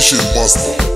Nation Buster.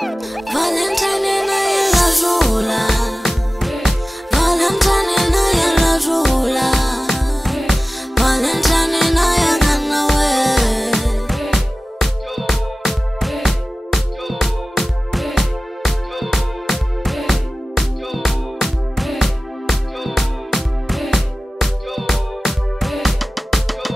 Valentine in azul